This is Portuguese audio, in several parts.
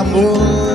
amor.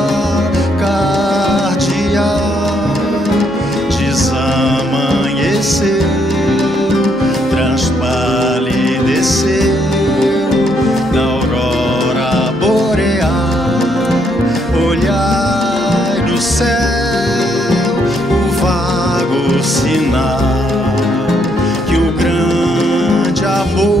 amor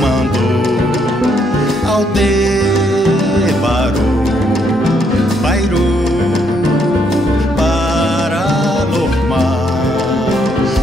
mandou ao Debaro, pairou paranormal,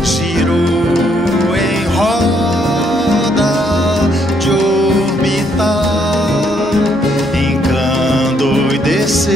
girou em roda de orbital, desceu,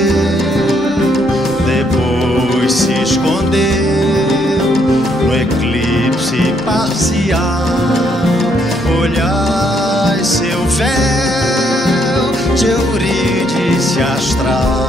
depois se escondeu no eclipse parcial. astral.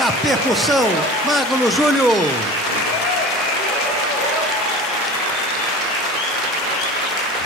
da percussão, Magno Júlio.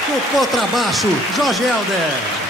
O contrabaixo, Jorge Helder.